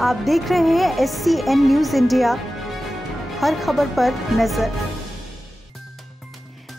आप देख रहे हैं S C N news India हर खबर पर नज़र।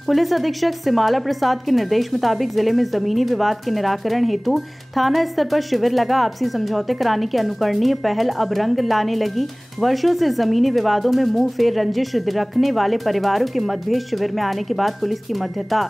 पुलिस अधीक्षक सिमाला प्रसाद के निर्देश मुताबिक ज़िले में जमीनी विवाद के निराकरण हेतु थाना स्तर पर शिविर लगा आपसी समझौते कराने की अनुकरणीय पहल अब रंग लाने लगी। वर्षों से जमीनी विवादों में मुँह फेर रंजिश रखने वाले परिवारों के मतभेद शिविर में आने के बाद पुलिस की मध्यता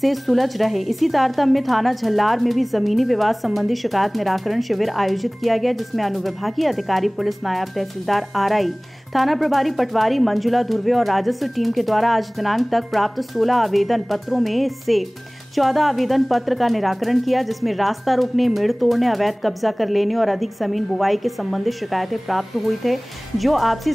से सुलझ रहे। इसी तारतम्य में थाना झल्लार में भी जमीनी विवाद संबंधी शिकायत निराकरण शिविर आयोजित किया गया, जिसमें अनुविभागीय अधिकारी, पुलिस नायब तहसीलदार आरआई, थाना प्रभारी पटवारी मंजुला धुर्वे और राजस्व टीम के द्वारा आज दिनांक तक प्राप्त 16 आवेदन पत्रों में से चौदह आवेदन पत्र का निराकरण किया, जिसमें रास्ता रोकने, मेड़ तोड़ने, अवैध कब्जा कर लेने और अधिक ज़मीन बुवाई के संबंधित शिकायतें प्राप्त हुई थे, जो आपसी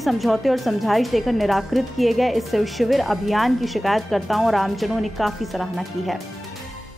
समझौते और समझाइश देकर निराकृत किए गए। इस शिविर अभियान की शिकायतकर्ताओं और आमजनों ने काफ़ी सराहना की है।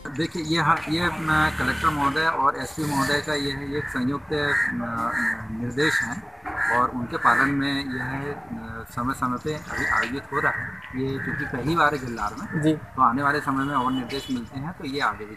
देखिए, ये ये कलेक्टर महोदय और एसपी महोदय का ये है एक संयुक्त निर्देश है। और उनके पालन में यह समय समय पे अभी आयोजित हो रहा है। ये क्योंकि पहली बार है जिलार में जी। तो आने वाले समय में और निर्देश मिलते हैं तो ये आगे भी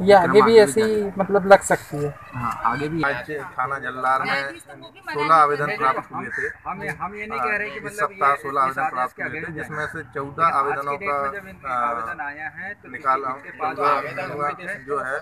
ये, आगे भी ऐसी मतलब लग सकती है। हाँ आगे भी आज थाना जल्लार में सोलह आवेदन प्राप्त हुए थे। हम हम ये नहीं कह रहे कि इस सप्ताह सोलह आवेदन प्राप्त हुए थे जिसमें से चौदह आवेदनों का निकाला जो है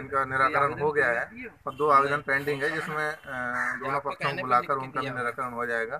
इनका निराकरण हो गया है और दो आवेदन पेंडिंग है जिसमें दोनों पक्षों को बुलाकर उनका निराकरण हो जाएगा।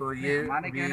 तो ये भी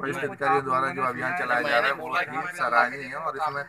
वरिष्ठ अधिकारियों द्वारा जो अभियान चलाया जा रहा है बहुत ही सराहनीय है और इसमें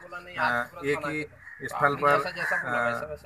एक ही स्थल पर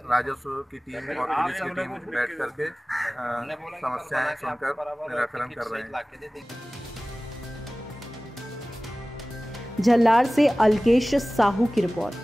राजस्व की टीम और पुलिस की टीम बैठ करके समस्याएँ सुनकर निराकरण कर रहे हैं। झल्लार से अलकेश साहू की रिपोर्ट